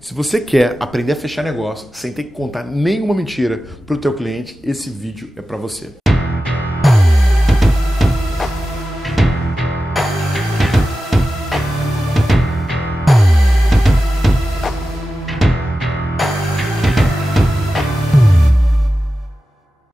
Se você quer aprender a fechar negócio sem ter que contar nenhuma mentira para o teu cliente, esse vídeo é para você.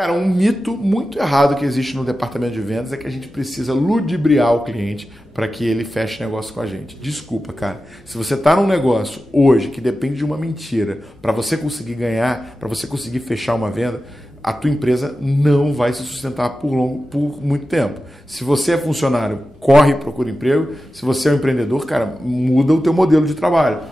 Cara, um mito muito errado que existe no departamento de vendas é que a gente precisa ludibriar o cliente para que ele feche negócio com a gente. Desculpa, cara. Se você está num negócio hoje que depende de uma mentira para você conseguir ganhar, para você conseguir fechar uma venda, a tua empresa não vai se sustentar por, longo, por muito tempo. Se você é funcionário, corre e procura emprego. Se você é um empreendedor, cara, muda o teu modelo de trabalho,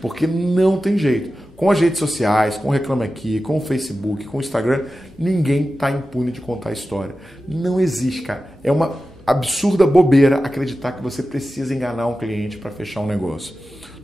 porque não tem jeito com as redes sociais, com o Reclame Aqui, com o Facebook, com o Instagram, ninguém está impune de contar a história. Não existe, cara. É uma absurda bobeira acreditar que você precisa enganar um cliente para fechar um negócio.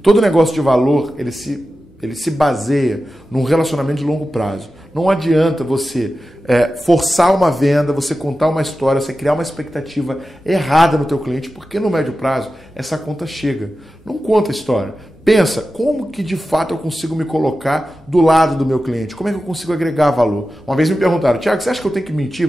Todo negócio de valor, ele se, ele se baseia num relacionamento de longo prazo. Não adianta você é, forçar uma venda, você contar uma história, você criar uma expectativa errada no teu cliente, porque no médio prazo essa conta chega. Não conta a história. Pensa, como que de fato eu consigo me colocar do lado do meu cliente? Como é que eu consigo agregar valor? Uma vez me perguntaram, Tiago, você acha que eu tenho que mentir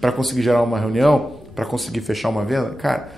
para conseguir gerar uma reunião, para conseguir fechar uma venda? Cara,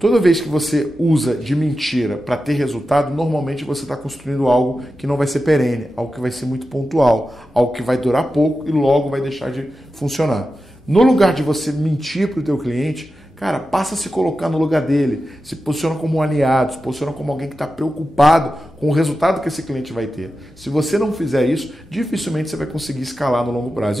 toda vez que você usa de mentira para ter resultado, normalmente você está construindo algo que não vai ser perene, algo que vai ser muito pontual, algo que vai durar pouco e logo vai deixar de funcionar. No lugar de você mentir para o teu cliente, Cara, passa a se colocar no lugar dele, se posiciona como um aliado, se posiciona como alguém que está preocupado com o resultado que esse cliente vai ter. Se você não fizer isso, dificilmente você vai conseguir escalar no longo prazo.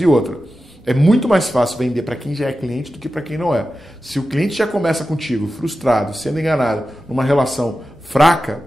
E outra, é muito mais fácil vender para quem já é cliente do que para quem não é. Se o cliente já começa contigo frustrado, sendo enganado, numa relação fraca,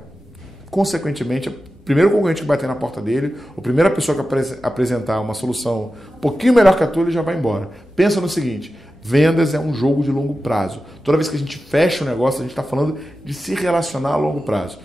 consequentemente, o primeiro concorrente que bater na porta dele, a primeira pessoa que apresentar uma solução um pouquinho melhor que a tua, ele já vai embora. Pensa no seguinte: Vendas é um jogo de longo prazo. Toda vez que a gente fecha um negócio, a gente está falando de se relacionar a longo prazo.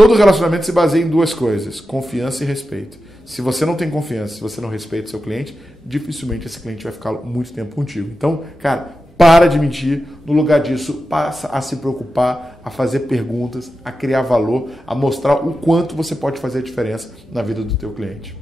Todo relacionamento se baseia em duas coisas: confiança e respeito. Se você não tem confiança, se você não respeita o seu cliente, dificilmente esse cliente vai ficar muito tempo contigo. Então, cara, para de mentir. No lugar disso, passa a se preocupar, a fazer perguntas, a criar valor, a mostrar o quanto você pode fazer a diferença na vida do teu cliente.